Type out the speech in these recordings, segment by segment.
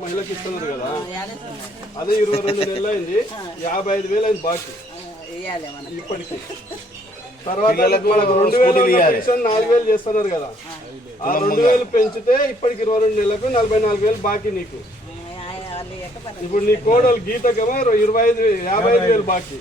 మహిళకి ఇస్తున్నారు కదా. అదే ఇరవై రెండు నెలలు అయింది. యాభై ఐదు వేలు అయింది బాకీ. మనకి. ఇప్పటికి. తర్వాత మనకు రెండు వేలు ఉన్న పెన్షన్ నాలుగు వేలు చేస్తున్నారు కదా. ఆ. రెండు వేలు పెంచితే ఇప్పటికి ఇరవై రెండు నెలలకు నలభై నాలుగు వేలు బాకీ నీకు. ఇప్పుడు నీ కోడలు గీతకేమో ఇరవై ఐదు యాభై ఐదు వేలు బాకీ.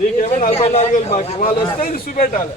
నీకేమో నలభై నాలుగు వేలు బాకీ. వాళ్ళు వస్తే ఇది చూపెట్టాలి?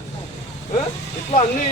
ఇట్లా అన్ని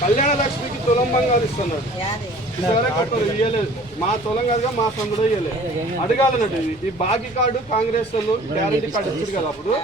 కళ్యాణ లక్ష్మికి తులం బంగారు ఇస్తున్నాడు యాది. ఇంతవరకు ఇయ్యలేదు. మా తులం కాదుగా మా సందులో ఇయ్యలేదు అడగాలన్నట్టు ఇది. ఈ బాకీ కార్డు కాంగ్రెస్ వాళ్ళు గ్యారంటీ కార్డు ఇచ్చారు కదా అప్పుడు.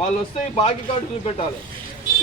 వాళ్ళు వస్తే ఈ బాకీ కార్డు చూపెట్టాలి.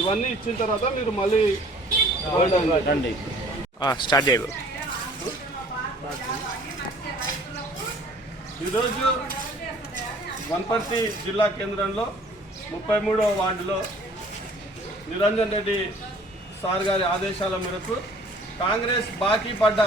ఇవన్నీ ఇచ్చిన తర్వాత మీరు మళ్ళీ రండి. స్టార్ట్ చేయవు ఈరోజు వనపర్తి జిల్లా కేంద్రంలో ముప్పై మూడవ వార్డులో నిరంజన్ రెడ్డి సార్ గారి ఆదేశాల మేరకు కాంగ్రెస్ బాకీ పడ్డ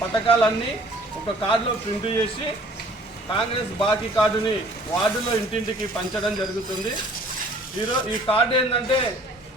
పథకాలన్నీ ఒక కార్డులో ప్రింట్ చేసి కాంగ్రెస్ బాకీ కార్డుని వార్డులో ఇంటింటికి పంచడం జరుగుతుంది. ఈరోజు ఈ కార్డు ఏంటంటే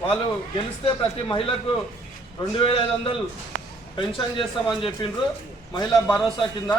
వాళ్ళు గెలిస్తే ప్రతి మహిళకు రెండు వేల ఐదు వందలు పెన్షన్ చేస్తామని చెప్పిండ్రు. మహిళా భరోసా కింద.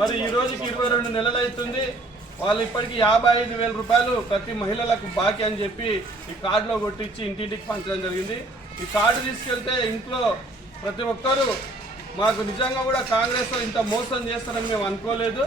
మరి ఈ రోజుకి ఇరవై రెండు నెలలు అవుతుంది వాళ్ళు ఇప్పటికి యాభై ఐదు వేల రూపాయలు ప్రతి మహిళలకు బాకీ అని చెప్పి ఈ కార్డులో కొట్టించి ఇంటింటికి పంచడం జరిగింది. ఈ కార్డు తీసుకెళ్తే ఇంట్లో ప్రతి ఒక్కరూ మాకు నిజంగా కూడా కాంగ్రెస్ ఇంత మోసం చేస్తారని మేము అనుకోలేదు.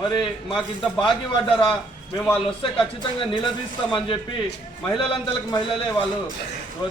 మరి మాకు ఇంత బాకీ పడ్డారా? మేము వాళ్ళు వస్తే ఖచ్చితంగా నిలదీస్తామని చెప్పి మహిళలంతలకు మహిళలే వాళ్ళు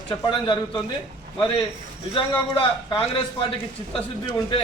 చెప్పడం జరుగుతుంది. మరి నిజంగా కూడా కాంగ్రెస్ పార్టీకి చిత్తశుద్ధి ఉంటే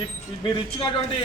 ఈ మీరు ఇచ్చినటువంటి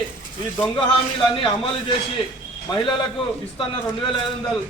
ఈ దొంగ హామీలన్నీ అమలు చేసి మహిళలకు ఇస్తున్న రెండు వేల ఐదు వందలు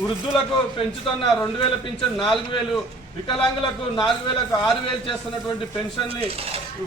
వృద్ధులకు పెంచుతున్న రెండు వేల పింఛన్ నాలుగు వేలు వికలాంగులకు నాలుగు వేలకు ఆరు వేలు చేస్తున్నటువంటి పెన్షన్ని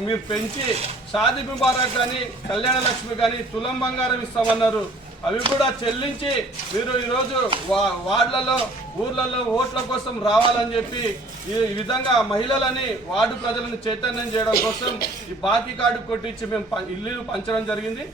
మీరు పెంచి షాది ముబారక్ కానీ కళ్యాణ లక్ష్మి కానీ తులం బంగారం ఇస్తామన్నారు. అవి కూడా చెల్లించి మీరు ఈరోజు వా వార్డులలో ఊర్లలో ఓట్ల కోసం రావాలని చెప్పి ఈ విధంగా మహిళలని వార్డు ప్రజలను చైతన్యం చేయడం కోసం ఈ బాకీ కార్డు కొట్టించి మేము ప- ఇల్లు పంచడం జరిగింది.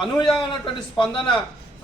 అనూహ్యమైనటువంటి స్పందన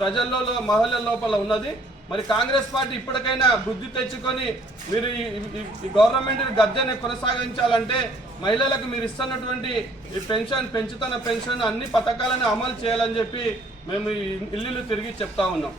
ప్రజల్లో మహిళల లోపల ఉన్నది. మరి కాంగ్రెస్ పార్టీ ఇప్పటికైనా బుద్ధి తెచ్చుకొని మీరు ఈ గవర్నమెంట్ గద్దెని కొనసాగించాలంటే మహిళలకు మీరు ఇస్తున్నటువంటి ఈ పెన్షన్ పెంచుతున్న పెన్షన్ అన్ని పథకాలను అమలు చేయాలని చెప్పి మేము ఈ ఇల్లు తిరిగి చెప్తా ఉన్నాం.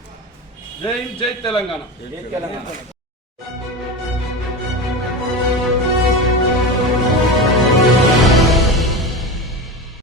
జై హింద్, జై తెలంగాణ.